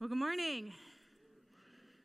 Well, good morning.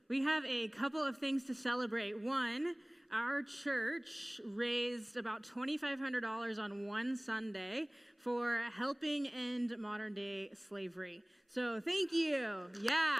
We have a couple of things to celebrate. One, our church raised about $2,500 on one Sunday for helping end modern day slavery. So, thank you. Yeah.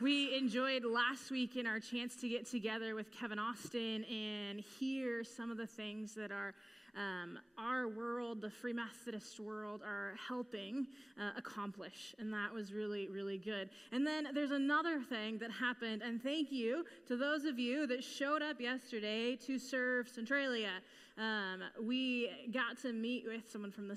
We enjoyed last week in our chance to get together with Kevin Austin and hear some of the things that are um, our world, the Free Methodist world, are helping uh, accomplish. And that was really, really good. And then there's another thing that happened, and thank you to those of you that showed up yesterday to serve Centralia. Um, we got to meet with someone from the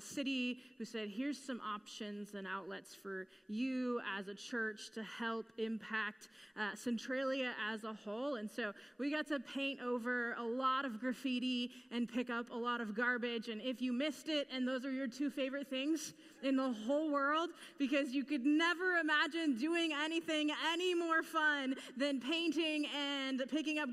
city who said, Here's some options and outlets for you as a church to help impact uh, Centralia as a whole. And so we got to paint over a lot of graffiti and pick up a lot of garbage. And if you missed it, and those are your two favorite things in the whole world, because you could never imagine doing anything any more fun than painting and picking up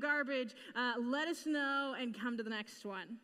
garbage, uh, let us know and come to the next one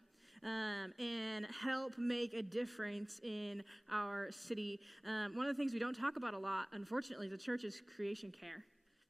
um, and help make a difference in our city. Um, one of the things we don't talk about a lot, unfortunately, the church is creation care.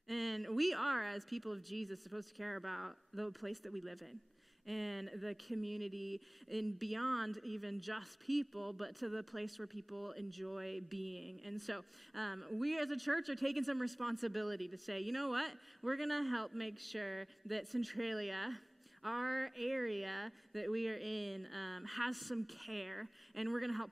And we are, as people of Jesus, supposed to care about the place that we live in and the community and beyond even just people, but to the place where people enjoy being. And so um, we as a church are taking some responsibility to say, you know what? We're going to help make sure that Centralia our area that we are in um, has some care, and we're going to help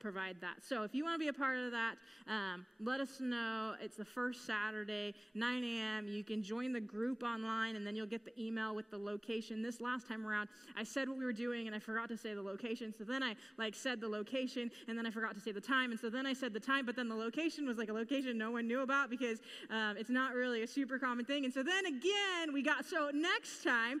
provide that. So if you want to be a part of that, um, let us know. It's the first Saturday, 9 a.m. You can join the group online, and then you'll get the email with the location. This last time around, I said what we were doing, and I forgot to say the location. So then I like said the location, and then I forgot to say the time, and so then I said the time, but then the location was like a location no one knew about because um, it's not really a super common thing. And so then again, we got so next time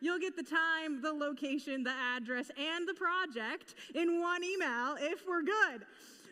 you'll get the time time, the location, the address, and the project in one email if we're good.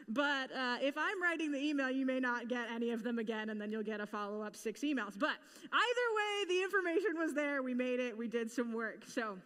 But uh, if I'm writing the email, you may not get any of them again, and then you'll get a follow up six emails. But either way, the information was there. We made it, we did some work. So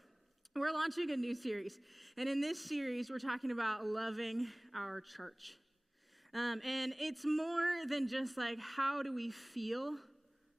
we're launching a new series. And in this series, we're talking about loving our church. Um, and it's more than just like, how do we feel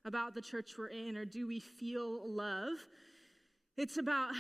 about the church we're in, or do we feel love? It's about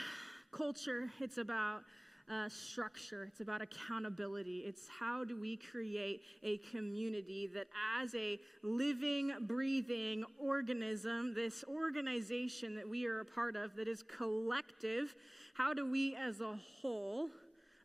culture, it's about uh, structure, it's about accountability. It's how do we create a community that, as a living, breathing organism, this organization that we are a part of that is collective, how do we as a whole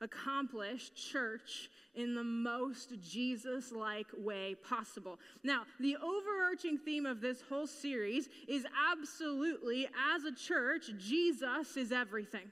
accomplish church in the most Jesus like way possible. Now, the overarching theme of this whole series is absolutely, as a church, Jesus is everything.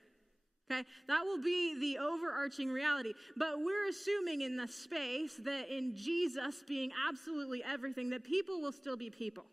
Okay, that will be the overarching reality. But we're assuming in the space that in Jesus being absolutely everything, that people will still be people.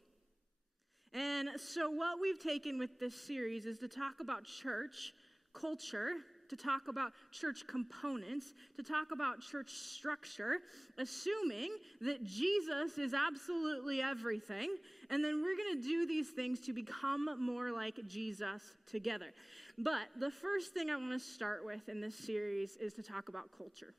And so, what we've taken with this series is to talk about church, culture, to talk about church components, to talk about church structure, assuming that Jesus is absolutely everything. And then we're going to do these things to become more like Jesus together. But the first thing I want to start with in this series is to talk about culture.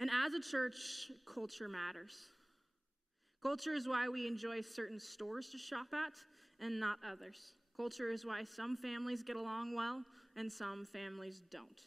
And as a church, culture matters. Culture is why we enjoy certain stores to shop at and not others. Culture is why some families get along well and some families don't.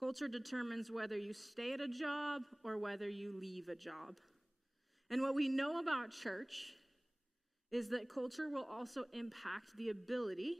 Culture determines whether you stay at a job or whether you leave a job. And what we know about church is that culture will also impact the ability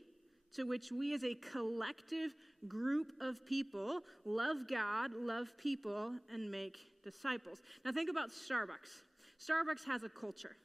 to which we as a collective group of people love God, love people, and make disciples. Now, think about Starbucks. Starbucks has a culture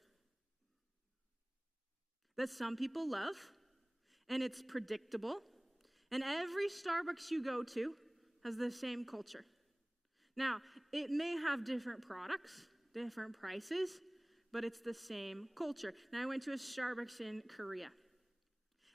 that some people love and it's predictable. And every Starbucks you go to has the same culture. Now, it may have different products, different prices, but it's the same culture. Now, I went to a Starbucks in Korea.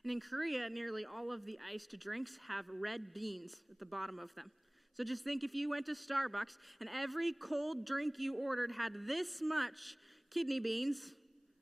And in Korea, nearly all of the iced drinks have red beans at the bottom of them. So just think if you went to Starbucks and every cold drink you ordered had this much kidney beans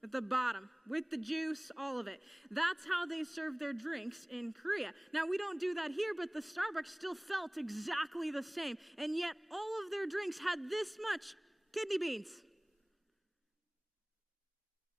at the bottom with the juice, all of it. That's how they serve their drinks in Korea. Now, we don't do that here, but the Starbucks still felt exactly the same. And yet, all of their drinks had this much kidney beans.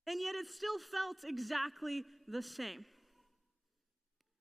And yet it still felt exactly the same,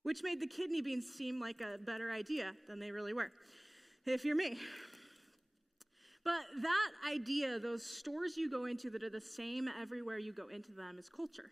which made the kidney beans seem like a better idea than they really were, if you're me. But that idea, those stores you go into that are the same everywhere you go into them, is culture.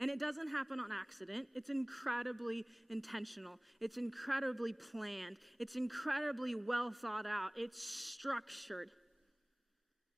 And it doesn't happen on accident. It's incredibly intentional. It's incredibly planned. It's incredibly well thought out. It's structured.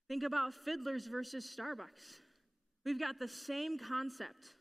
Think about Fiddlers versus Starbucks. We've got the same concept.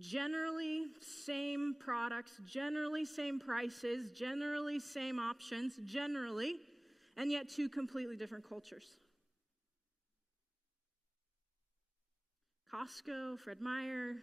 Generally, same products, generally, same prices, generally, same options, generally, and yet two completely different cultures. Costco, Fred Meyer,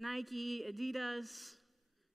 Nike, Adidas,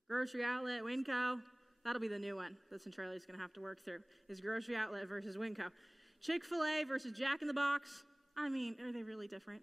Grocery Outlet, Winco. That'll be the new one that Centralia going to have to work through is Grocery Outlet versus Winco. Chick-fil-A versus Jack in the Box. I mean, are they really different?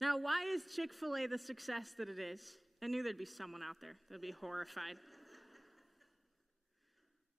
Now, why is Chick fil A the success that it is? I knew there'd be someone out there that'd be horrified.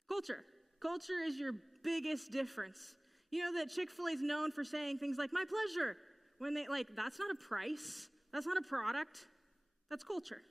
Culture. Culture is your biggest difference. You know that Chick fil A is known for saying things like, my pleasure, when they, like, that's not a price, that's not a product, that's culture.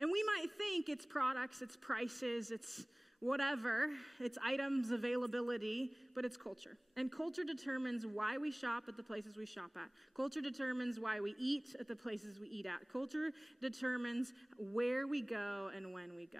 And we might think it's products, it's prices, it's whatever, it's items availability, but it's culture. And culture determines why we shop at the places we shop at. Culture determines why we eat at the places we eat at. Culture determines where we go and when we go.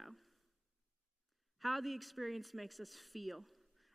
How the experience makes us feel.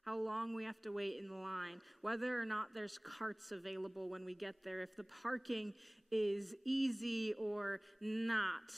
How long we have to wait in line, whether or not there's carts available when we get there, if the parking is easy or not.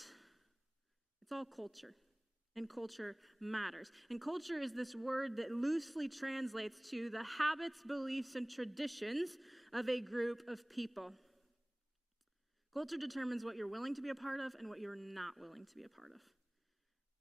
It's all culture. And culture matters. And culture is this word that loosely translates to the habits, beliefs, and traditions of a group of people. Culture determines what you're willing to be a part of and what you're not willing to be a part of.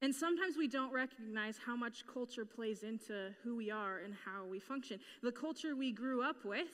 And sometimes we don't recognize how much culture plays into who we are and how we function. The culture we grew up with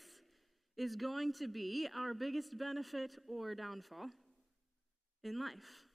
is going to be our biggest benefit or downfall in life.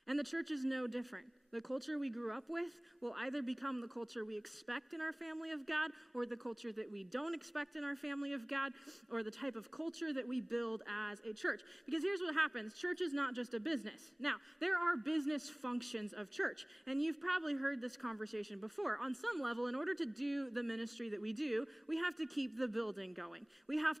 And the church is no different. The culture we grew up with will either become the culture we expect in our family of God, or the culture that we don't expect in our family of God, or the type of culture that we build as a church. Because here's what happens church is not just a business. Now, there are business functions of church, and you've probably heard this conversation before. On some level, in order to do the ministry that we do, we have to keep the building going. We have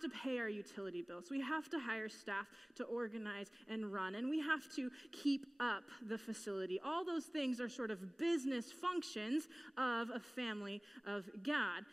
to pay our utility bills. We have to hire staff to organize and run, and we have to keep up the facility. All those things things are sort of business functions of a family of God.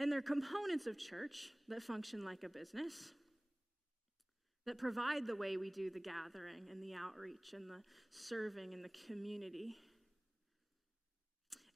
And they're components of church that function like a business, that provide the way we do the gathering and the outreach and the serving and the community.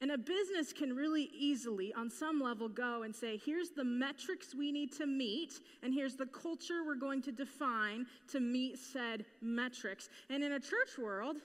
And a business can really easily, on some level, go and say, here's the metrics we need to meet, and here's the culture we're going to define to meet said metrics. And in a church world,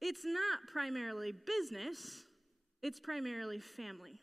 it's not primarily business, it's primarily family.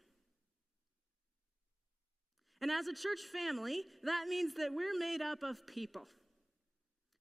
And as a church family, that means that we're made up of people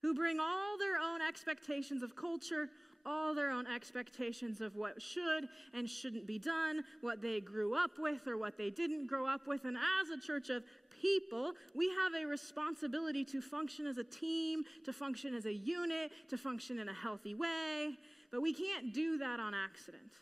who bring all their own expectations of culture, all their own expectations of what should and shouldn't be done, what they grew up with or what they didn't grow up with. And as a church of people, we have a responsibility to function as a team, to function as a unit, to function in a healthy way. But we can't do that on accident.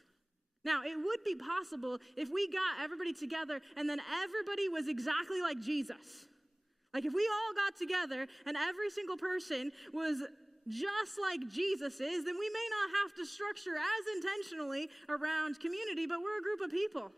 Now, it would be possible if we got everybody together and then everybody was exactly like Jesus. Like if we all got together and every single person was just like Jesus is, then we may not have to structure as intentionally around community, but we're a group of people.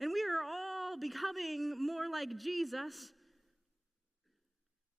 And we are all becoming more like Jesus,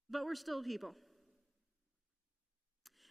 but we're still people.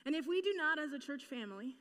And if we do not, as a church family,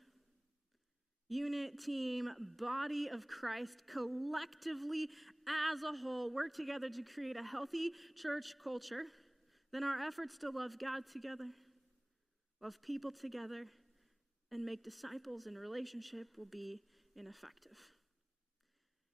unit, team, body of Christ, collectively as a whole work together to create a healthy church culture, then our efforts to love God together, love people together, and make disciples in relationship will be ineffective.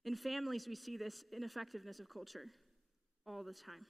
In families, we see this ineffectiveness of culture all the time.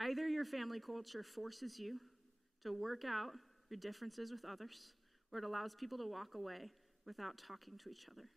Either your family culture forces you to work out your differences with others, or it allows people to walk away without talking to each other.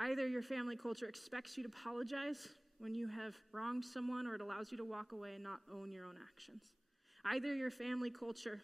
Either your family culture expects you to apologize when you have wronged someone, or it allows you to walk away and not own your own actions. Either your family culture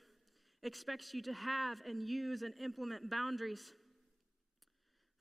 expects you to have and use and implement boundaries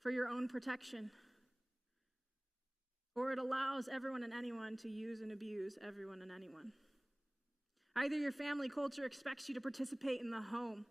for your own protection, or it allows everyone and anyone to use and abuse everyone and anyone. Either your family culture expects you to participate in the home,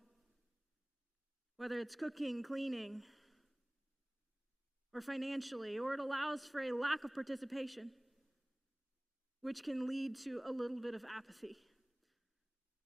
whether it's cooking, cleaning, or financially, or it allows for a lack of participation, which can lead to a little bit of apathy.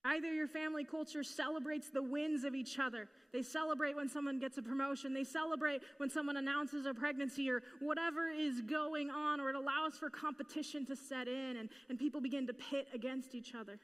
Either your family culture celebrates the wins of each other. They celebrate when someone gets a promotion. They celebrate when someone announces a pregnancy or whatever is going on, or it allows for competition to set in and, and people begin to pit against each other.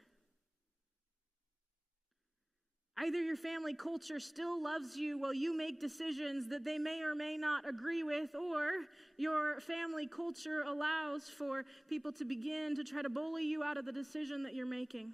Either your family culture still loves you while you make decisions that they may or may not agree with, or your family culture allows for people to begin to try to bully you out of the decision that you're making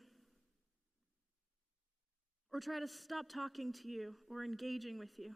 or try to stop talking to you or engaging with you.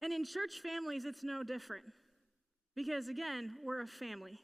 And in church families, it's no different because, again, we're a family.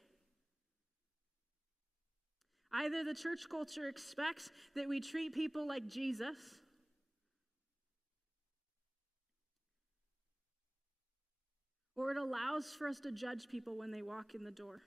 Either the church culture expects that we treat people like Jesus. Or it allows for us to judge people when they walk in the door.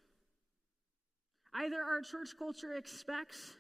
Either our church culture expects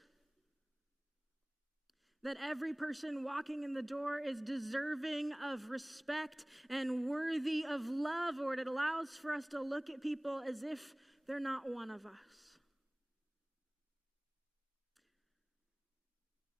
that every person walking in the door is deserving of respect and worthy of love, or it allows for us to look at people as if they're not one of us.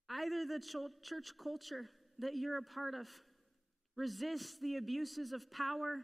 Either the church culture that you're a part of resists the abuses of power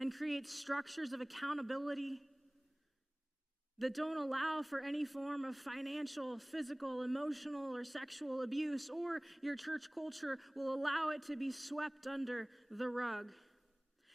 and creates structures of accountability that don't allow for any form of financial, physical, emotional, or sexual abuse, or your church culture will allow it to be swept under the rug.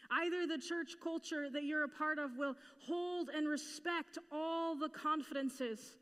Either the church culture that you're a part of will hold and respect all the confidences,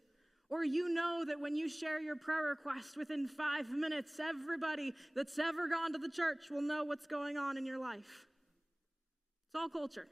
or you know that when you share your prayer request within five minutes, everybody that's ever gone to the church will know what's going on in your life. It's all culture.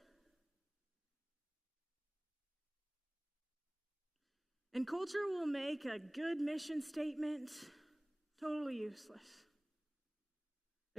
And culture will make a good mission statement totally useless.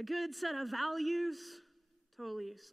A good set of values, totally useless.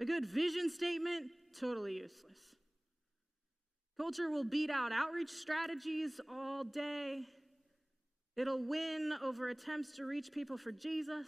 A good vision statement, totally useless. Culture will beat out outreach strategies all day. It'll win over attempts to reach people for Jesus.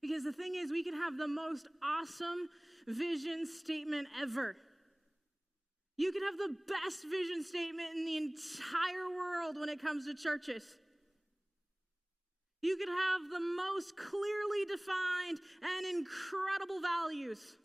Because the thing is, we can have the most awesome vision statement ever. You can have the best vision statement in the entire world when it comes to churches. You could have the most clearly defined and incredible values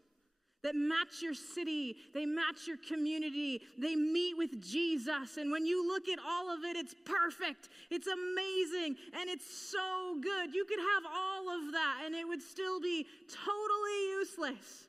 that match your city, they match your community, they meet with Jesus. And when you look at all of it, it's perfect, it's amazing, and it's so good. You could have all of that, and it would still be totally useless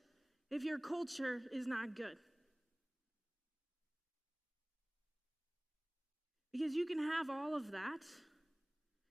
if your culture is not good. Because you can have all of that,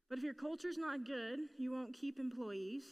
but if your culture's not good, you won't keep employees.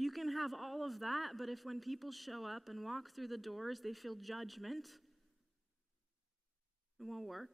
You can have all of that, but if when people show up and walk through the doors, they feel judgment, it won't work.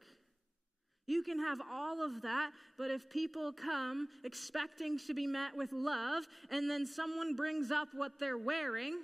You can have all of that, but if people come expecting to be met with love and then someone brings up what they're wearing,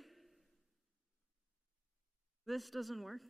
this doesn't work.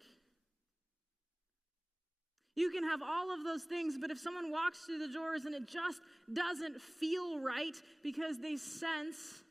You can have all of those things, but if someone walks through the doors and it just doesn't feel right because they sense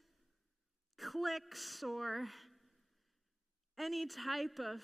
cliques or any type of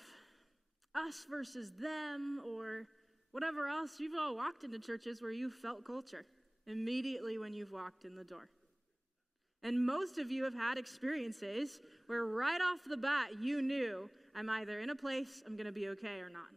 us versus them or whatever else, you've all walked into churches where you felt culture immediately when you've walked in the door. And most of you have had experiences where right off the bat you knew I'm either in a place I'm going to be okay or not.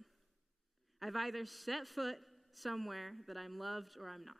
I've either set foot somewhere that I'm loved or I'm not.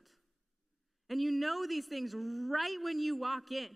And you know these things right when you walk in.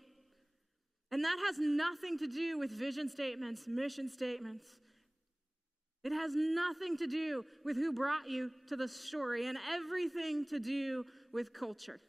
And that has nothing to do with vision statements, mission statements. It has nothing to do with who brought you to the story and everything to do with culture.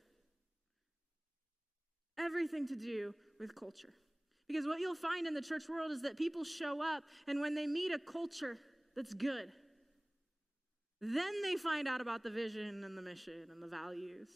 Everything to do with culture. Because what you'll find in the church world is that people show up, and when they meet a culture that's good, then they find out about the vision and the mission and the values.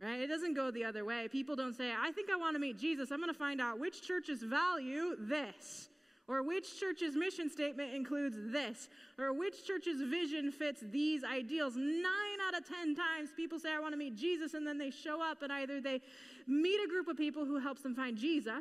Right? It doesn't go the other way. People don't say, I think I want to meet Jesus. I'm going to find out which churches value this, or which church's mission statement includes this, or which church's vision fits these ideals. Nine out of 10 times people say, I want to meet Jesus, and then they show up and either they meet a group of people who helps them find Jesus,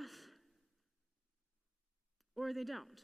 or they don't.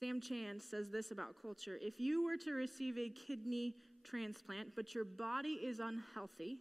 Sam Chand says this about culture if you were to receive a kidney transplant, but your body is unhealthy,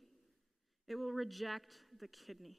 it will reject the kidney.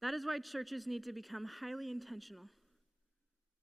That is why churches need to become highly intentional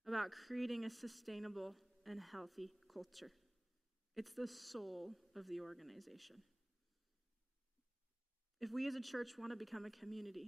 about creating a sustainable and healthy culture. It's the soul of the organization. If we as a church want to become a community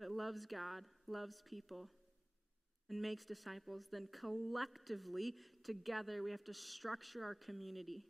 that loves God, loves people, and makes disciples, then collectively, together, we have to structure our community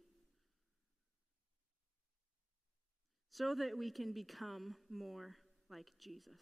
so that we can become more like Jesus.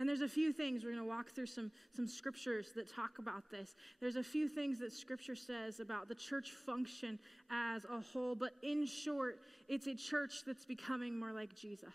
And there's a few things, we're going to walk through some, some scriptures that talk about this. There's a few things that scripture says about the church function as a whole, but in short, it's a church that's becoming more like Jesus.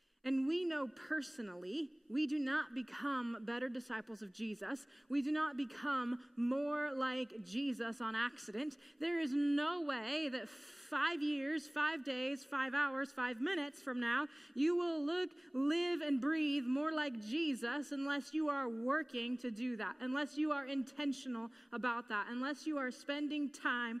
And we know personally, we do not become better disciples of Jesus. We do not become more like Jesus on accident. There is no way that five years, five days, five hours, five minutes from now, you will look, live, and breathe more like Jesus unless you are working to do that, unless you are intentional about that, unless you are spending time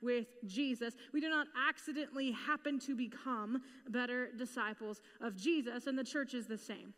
with Jesus. We do not accidentally happen to become better disciples of Jesus, and the church is the same.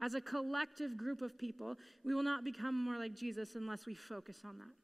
As a collective group of people, we will not become more like Jesus unless we focus on that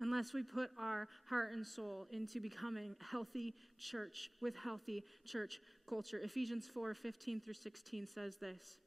unless we put our heart and soul into becoming a healthy church with healthy church culture. Ephesians 4 15 through 16 says this.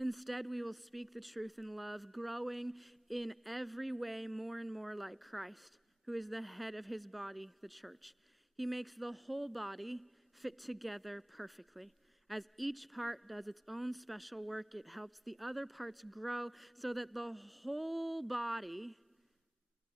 Instead, we will speak the truth in love, growing in every way more and more like Christ, who is the head of his body, the church. He makes the whole body fit together perfectly. As each part does its own special work, it helps the other parts grow so that the whole body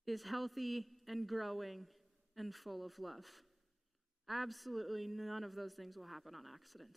is healthy and growing and full of love. Absolutely none of those things will happen on accident.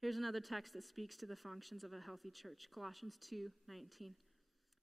Here's another text that speaks to the functions of a healthy church Colossians 2 19.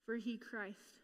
For he, Christ,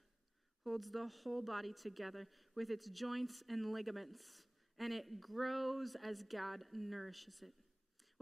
holds the whole body together with its joints and ligaments, and it grows as God nourishes it.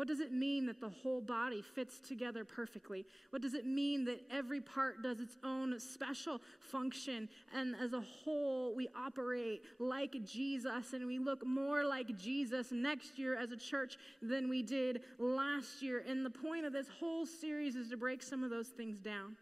What does it mean that the whole body fits together perfectly? What does it mean that every part does its own special function and as a whole we operate like Jesus and we look more like Jesus next year as a church than we did last year? And the point of this whole series is to break some of those things down.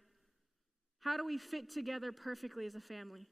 How do we fit together perfectly as a family?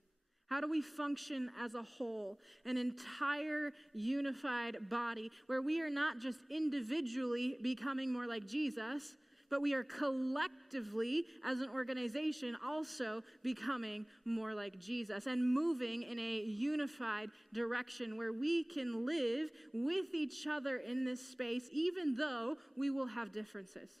How do we function as a whole, an entire unified body where we are not just individually becoming more like Jesus, but we are collectively, as an organization, also becoming more like Jesus and moving in a unified direction where we can live with each other in this space, even though we will have differences.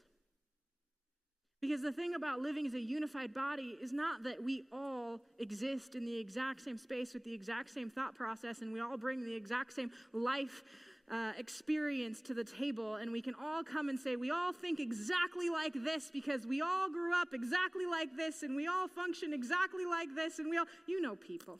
Because the thing about living as a unified body is not that we all exist in the exact same space with the exact same thought process and we all bring the exact same life uh, experience to the table and we can all come and say, we all think exactly like this because we all grew up exactly like this and we all function exactly like this and we all, you know, people.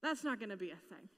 That's not going to be a thing.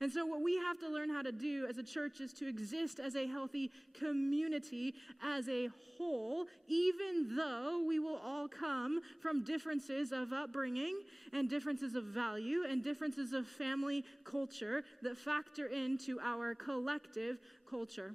And so, what we have to learn how to do as a church is to exist as a healthy community as a whole, even though we will all come from differences of upbringing and differences of value and differences of family culture that factor into our collective culture.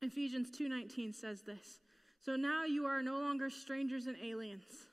Ephesians 2:19 says this. So now you are no longer strangers and aliens.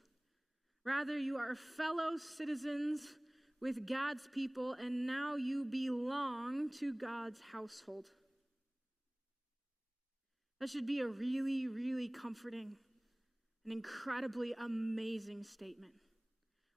Rather, you are fellow citizens with God's people, and now you belong to God's household. That should be a really, really comforting and incredibly amazing statement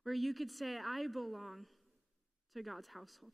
where you could say, I belong to God's household.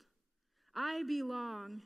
I belong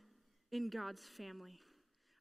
in God's family.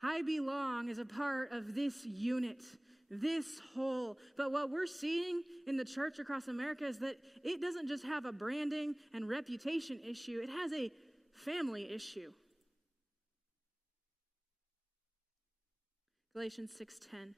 I belong as a part of this unit, this whole. But what we're seeing in the church across America is that it doesn't just have a branding and reputation issue, it has a family issue. Galatians 6:10.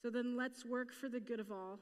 So then let's work for the good of all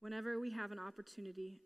whenever we have an opportunity,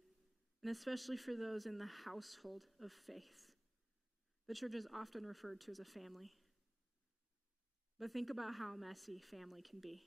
and especially for those in the household of faith. The church is often referred to as a family. But think about how messy family can be.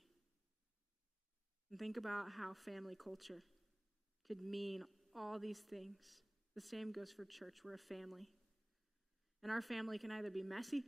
And think about how family culture could mean all these things. The same goes for church. We're a family. And our family can either be messy,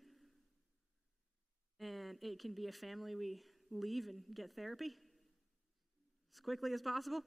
and it can be a family we leave and get therapy as quickly as possible,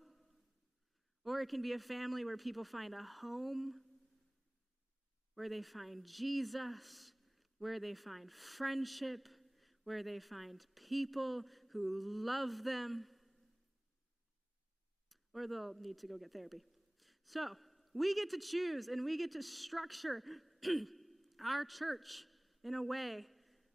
or it can be a family where people find a home, where they find Jesus, where they find friendship, where they find people who love them, or they'll need to go get therapy. So, we get to choose and we get to structure our church in a way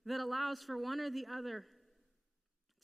that allows for one or the other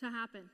to happen.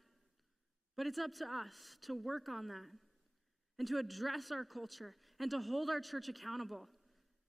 But it's up to us to work on that and to address our culture and to hold our church accountable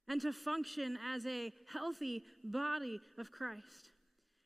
and to function as a healthy body of Christ.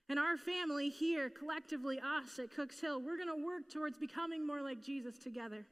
And our family here, collectively, us at Cooks Hill, we're going to work towards becoming more like Jesus together.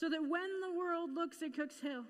So that when the world looks at Cooks Hill,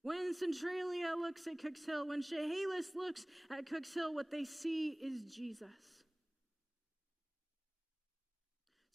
when Centralia looks at Cooks Hill, when Chehalis looks at Cooks Hill, what they see is Jesus.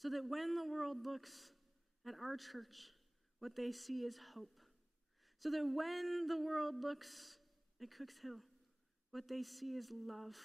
So that when the world looks at our church, what they see is hope. So that when the world looks at Cooks Hill, what they see is love.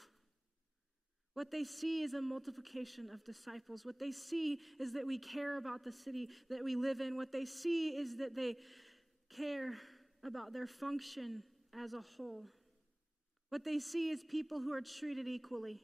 What they see is a multiplication of disciples. What they see is that we care about the city that we live in. What they see is that they care about their function as a whole. What they see is people who are treated equally.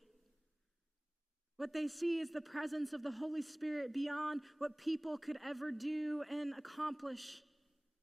What they see is the presence of the Holy Spirit beyond what people could ever do and accomplish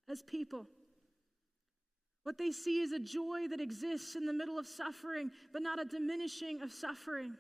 as people. What they see is a joy that exists in the middle of suffering, but not a diminishing of suffering.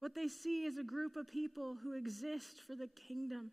What they see is a group of people who exist for the kingdom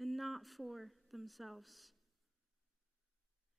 and not for themselves.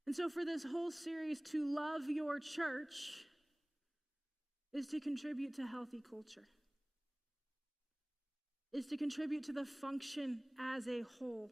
And so, for this whole series, to love your church is to contribute to healthy culture, is to contribute to the function as a whole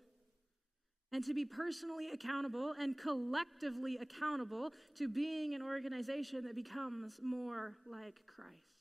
and to be personally accountable and collectively accountable to being an organization that becomes more like Christ.